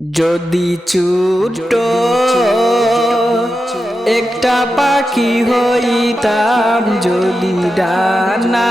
যদি চুট একটা পাখি হইতাম, যদি ডানা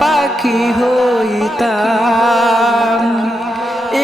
পাখি হইতাম,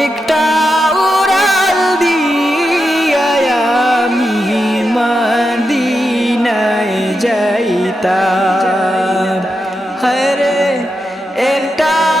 একটা উড়াল দিয়া আমি মদিনায় যাইতাম। হরে একটা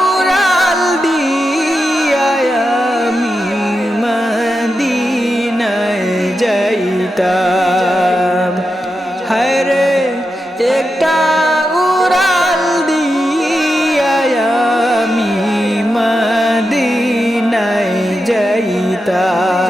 উড়াল দিয়া আমি মদিনায় যাইতাম। হরে একটা উড়াল দিয়া আমি মদিনায় যাইতাম।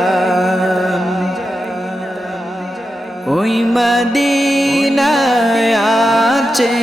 ওই মদিনায় আছে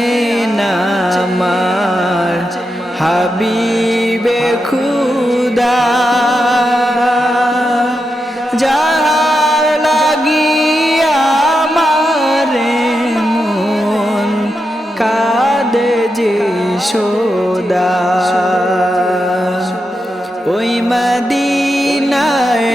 হাবিবে খুদা, যাহার লাগিয়া আমারে মন কাঁদে যে সোদা। ওই মদিনায়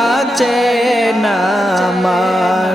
আছে নামার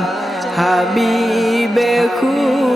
হাবিবে খুদা।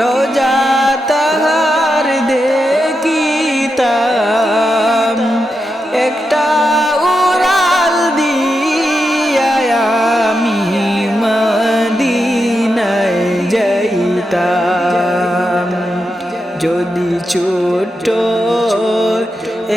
রোজা তাহার দেখিতাম। একটা উড়াল দিয়া আমি মদিনায় যাইতাম। যদি ছোট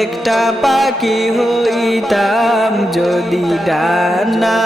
একটা পাখি হইতাম, যদি ডানা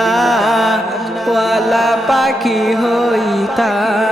ওয়ালা পাখি হইতাম